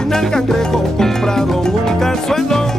en el cangrejo compraron un cazuelón.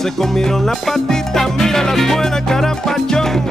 Se comieron la patita, mira la buena carapachón.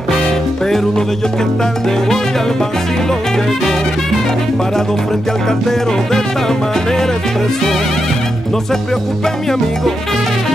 Pero uno de ellos que tarde hoy al vacilo llegó. Parado frente al cartero de esta manera expresó. No se preocupe mi amigo,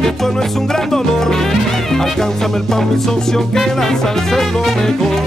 esto no es un gran dolor. Alcánzame el pan mi socio, que la salsa es lo mejor.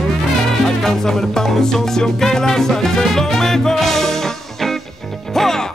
Alcánzame el pan mi socio, que la salsa es lo mejor. ¡Ja!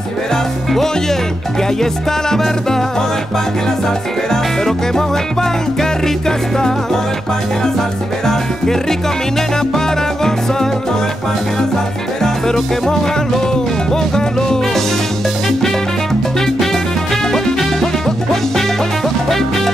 Salsa y verás. Oye, que ahí está la verdad. Moja el pan en la salsa y verás. Pero que moja el pan, qué rica está. Moja el pan en la salsa y verás. Qué rica mi nena para gozar. Moja el pan en la salsa y verás. Pero que mojalo, mojalo.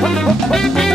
Moja el pan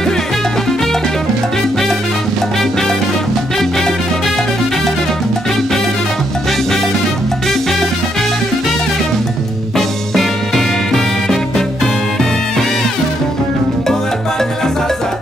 en la salsa.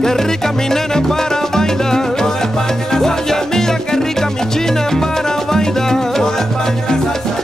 Qué rica mi nena para bailar. La salsa. Oye, mira qué rica mi china para bailar. La salsa.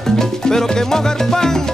Pero que moja el pan,